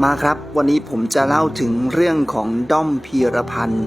มาครับ วันนี้ผมจะเล่าถึงเรื่องของด้อมพีรพันธ์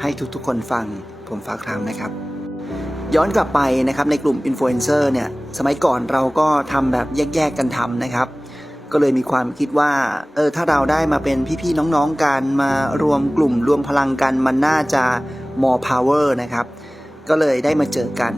ให้ทุกๆ คนฟัง ผมฟ้าครามนะครับ ย้อนกลับไปนะครับในกลุ่มอินฟลูเอนเซอร์เนี่ย สมัยก่อนเราก็ทำแบบแยกๆกันทำนะครับ ก็เลยมีความคิดว่า เออ ถ้าเราได้มาเป็นพี่ๆ น้องๆ กันมารวมกลุ่มรวมพลังกัน มันน่าจะ more power นะครับ ก็เลยได้มาเจอกัน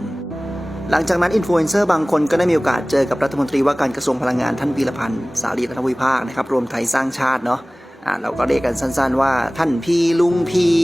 หลังจากนั้นอินฟลูเอนเซอร์บางคนก็ได้มีโอกาสเจอกับรัฐมนตรีว่าการกระทรวงพลังงานท่านพีรพันธ์สารีรัฐวิภาคนะครับรวมไทยสร้างชาติเนาะอ่าเราก็เรียกกันสั้นๆว่าท่านพี่ลุงพี่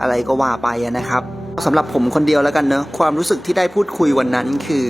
อะไรก็ว่าไปนะครับสำหรับผมคนเดียวแล้วกันเนาะความรู้สึกที่ได้พูดคุยวันนั้นคือ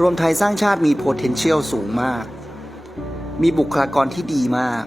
รวมไทยสร้างชาติมี potential สูงมาก มีบุคลากรที่ดีมาก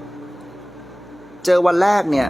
เจอวันแรกเนี่ย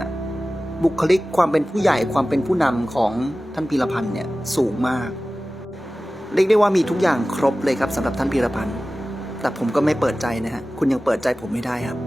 บุคลิกความเป็นผู้ใหญ่ความเป็นผู้นำของท่านพีรพันธ์เนี่ยสูงมาก เรียกได้ว่ามีทุกอย่างครบเลยครับสำหรับท่านพีรพันธ์แต่ผมก็ไม่เปิดใจนะฮะคุณยังเปิดใจผมไม่ได้ครับ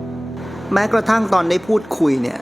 แม้กระทั่งตอนได้พูดคุยเนี่ย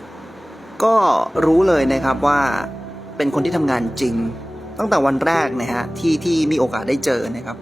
ก็รู้เลยนะครับว่าเป็นคนที่ทำงานจริง ตั้งแต่วันแรกนะฮะที่ที่มีโอกาสได้เจอนะครับ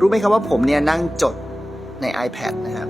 รู้ไหมครับว่าผมเนี่ยนั่งจดใน iPad นะครับ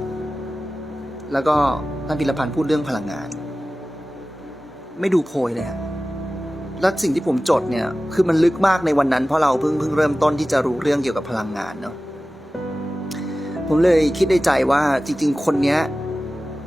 แล้วก็ท่านพีรพันธ์พูดเรื่องพลังงาน ไม่ดูโพยเลยฮะ แล้วสิ่งที่ผมจดเนี่ย คือมันลึกมากในวันนั้น เพราะเราเพิ่งเพิ่งเริ่มต้นที่จะรู้เรื่องเกี่ยวกับพลังงานเนาะผมเลยคิดในใจว่าจริง ๆ คนเนี้ย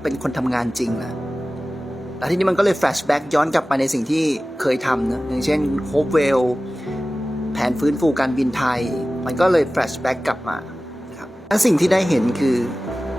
เป็นคนทำงานจริงนะแต่ทีนี้มันก็เลยแฟลชแบ็กย้อนกลับไปในสิ่งที่เคยทำนะอย่างเช่นโฮปเวลแผนฟื้นฟูการบินไทย มันก็เลยแฟลชแบ็กกลับมาครับและสิ่งที่ได้เห็นคือ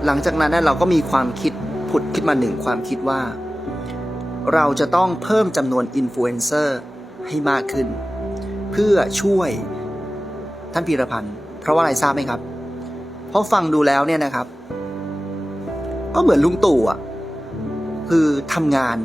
หลังจากนั้นเนยเราก็มีความคิดผุดขึ้นมาหนึ่งความคิดว่า เราจะต้องเพิ่มจำนวนอินฟลูเอนเซอร์ให้มากขึ้น เพื่อช่วยท่านพีรพันธ์ เพราะว่าอะไรทราบไหมครับ เพราะฟังดูแล้วเนี่ยนะครับ ก็เหมือนลุงตู่อะ คือทำงาน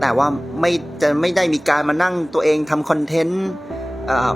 แต่ว่าไม่จะไม่ได้มีการมานั่งตัวเองทำคอนเทนต์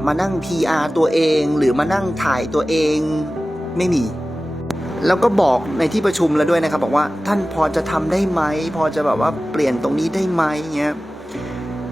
มานั่ง PR ตัวเองหรือมานั่งถ่ายตัวเองไม่มี แล้วก็บอกในที่ประชุมแล้วด้วยนะครับ บอกว่าท่านพอจะทำได้ไหม พอจะแบบว่าเปลี่ยนตรงนี้ได้ไหมเงี้ย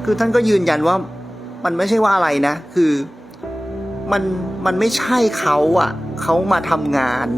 คือท่านก็ยืนยันว่ามันไม่ใช่ว่าอะไรนะ คือมันมันไม่ใช่เขาอะเขามาทำงาน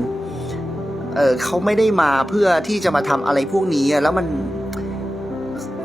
เออเขาไม่ได้มาเพื่อที่จะมาทำอะไรพวกนี้แล้วมัน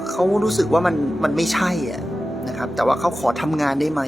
เขารู้สึกว่ามันมันไม่ใช่อะนะครับ แต่ว่าเขาขอทำงานได้ไหม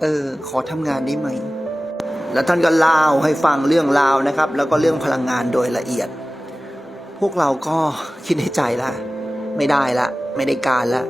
เออ ขอทำงานได้ไหม แล้วท่านก็เล่าให้ฟังเรื่องราวนะครับ แล้วก็เรื่องพลังงานโดยละเอียด พวกเราก็คิดในใจละไม่ได้ละ ไม่ได้การละ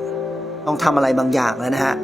ต้องทำอะไรบางอย่างแล้วนะฮะ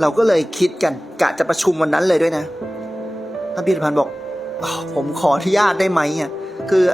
เราก็เลยคิดกันกะจะประชุมวันนั้นเลยด้วยนะท่านพิรพันธ์บอกอผมขออนุญาตได้ไหมอะคือ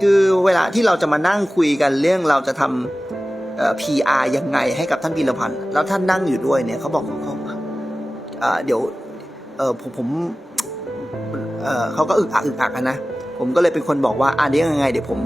คือเวลาที่เราจะมานั่งคุยกันเรื่องเราจะทำเอ่อ PR ยังไงให้กับท่านพิรพันธ์แล้วท่านนั่งอยู่ด้วยเนี่ยเขาบอกเขาเขาเอ่อเดี๋ยว เออผมผมเออเขาก็อึกอักอึกอักนะ ผมก็เลยเป็นคนบอกว่าอ่าเดี๋ยวยังไง เดี๋ยวผม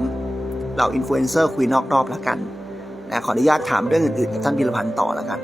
เราอินฟลูเอนเซอร์คุยนอกรอบแล้วกันนะขออนุญาตถามเรื่องอื่นๆกับท่านพิรพันธ์ต่อแล้วกัน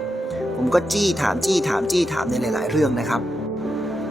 ผมก็จี้ถามจี้ถามจี้ถามในหลาย ๆ เรื่องนะครับ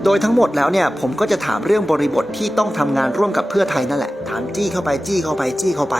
โดยทั้งหมดแล้วเนี่ยผมก็จะถามเรื่องบริบทที่ต้องทำงานร่วมกับเพื่อไทยนั่นแหละ ถามจี้เข้าไปจี้เข้าไปจี้เข้าไป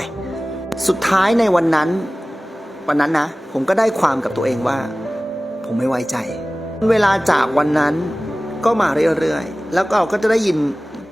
สุดท้ายในวันนั้น วันนั้นนะ ผมก็ได้ความกับตัวเองว่า ผมไม่ไว้ใจ เวลาจากวันนั้น ก็มาเรื่อยๆ แล้วก็เราก็จะได้ยิน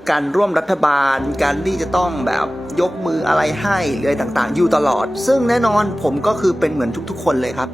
การร่วมรัฐบาล การที่จะต้องแบบยกมืออะไรให้หรืออะไรต่างๆ อยู่ตลอด ซึ่งแน่นอนผมก็คือเป็นเหมือนทุกๆ คนเลยครับ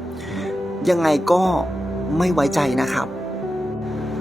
ยังไงก็ไม่ไว้ใจนะครับ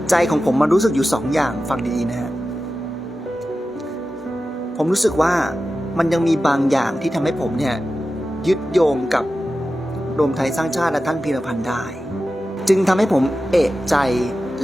ใจของผมมันรู้สึกอยู่สองอย่างฟังดีๆนะฮะผมรู้สึกว่ามันยังมีบางอย่างที่ทำให้ผมเนี่ยยึดโยงกับรวมไทยสร้างชาติและท่านพีรพันธ์ได้ จึงทำให้ผมเอะใจ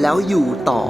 แล้วอยู่ต่อ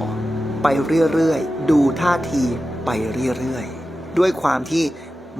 ไปเรื่อยๆ ดูท่าทีไปเรื่อยๆ ด้วยความที่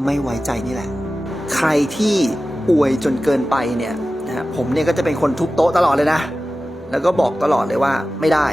ไม่ไว้ใจนี่แหละ ใครที่อวยจนเกินไปเนี่ยนะฮะผมเนี่ยก็จะเป็นคนทุบโต๊ะตลอดเลยนะ แล้วก็บอกตลอดเลยว่าไม่ได้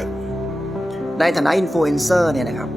ในฐานะอินฟลูเอนเซอร์เนี่ยนะครับ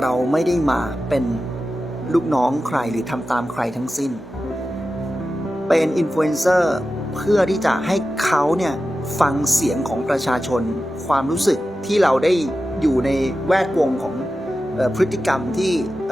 เราไม่ได้มาเป็นลูกน้องใครหรือทำตามใครทั้งสิ้น เป็นอินฟลูเอนเซอร์เพื่อที่จะให้เขาเนี่ยฟังเสียงของประชาชนความรู้สึก ที่เราได้อยู่ในแวดวงของออพฤติกรรมที่เ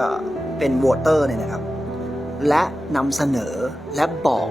เป็นวตเตอร์เนี่ยนะครับ และนำเสนอและบอก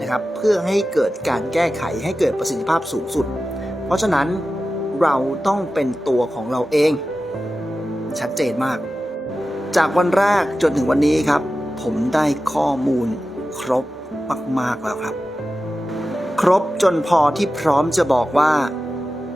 นะครับ เพื่อให้เกิดการแก้ไขให้เกิดประสิทธิภาพสูงสุด เพราะฉะนั้นเราต้องเป็นตัวของเราเอง ชัดเจนมาก จากวันแรกจนถึงวันนี้ครับ ผมได้ข้อมูลครบมาก ๆ แล้วครับ ครบจนพอที่พร้อมจะบอกว่า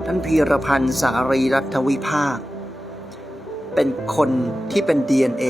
ท่านพีรพันธ์สารีรัฐวิภาค เป็นคนที่เป็น DNA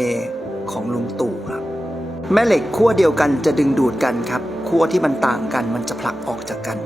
ของลุงตู่ครับ แม่เหล็กขั้วเดียวกันจะดึงดูดกันครับขั้วที่มันต่างกันมันจะผลักออกจากกัน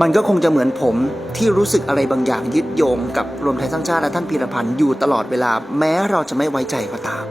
มันก็คงจะเหมือนผมที่รู้สึกอะไรบางอย่างยึดโยงกับรวมไทยสร้างชาติและท่านพีรพันธ์อยู่ตลอดเวลา แม้เราจะไม่ไว้ใจก็ตาม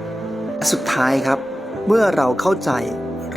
สุดท้ายครับ เมื่อเราเข้าใจ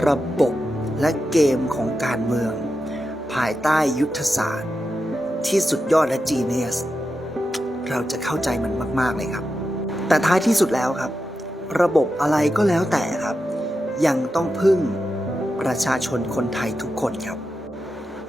ระบบและเกมของการเมือง ภายใต้ยุทธศาสตร์ ที่สุดยอดและจีเนียสเราจะเข้าใจมันมาก ๆ เลยครับ แต่ท้ายที่สุดแล้วครับ ระบบอะไรก็แล้วแต่ครับ ยังต้องพึ่งประชาชนคนไทยทุกคนครับ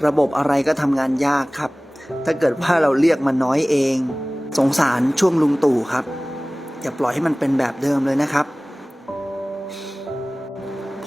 ระบบอะไรก็ทำงานยากครับ ถ้าเกิดว่าเราเรียกมันน้อยเอง สงสารช่วงลุงตู่ครับ อย่าปล่อยให้มันเป็นแบบเดิมเลยนะครับ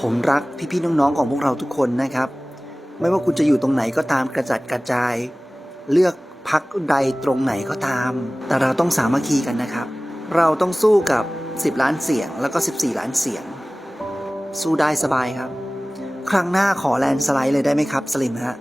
ผมรักพี่ๆน้องๆของพวกเราทุกคนนะครับ ไม่ว่าคุณจะอยู่ตรงไหนก็ตามกระจัดกระจาย เลือกพักใดตรงไหนก็ตาม แต่เราต้องสามัคคีกันนะครับ เราต้องสู้กับ 10 ล้านเสียงแล้วก็ 14 ล้านเสียง สู้ได้สบายครับ ครั้งหน้าขอแลนสไลด์เลยได้ไหมครับสลิมฮะ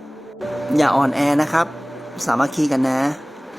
อย่าอ่อนแอนะครับ สามัคคีกันนะ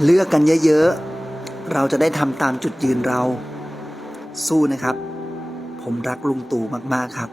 เลือกกันเยอะๆ เราจะได้ทำตามจุดยืนเรา สู้นะครับ ผมรักลุงตู่มากๆครับ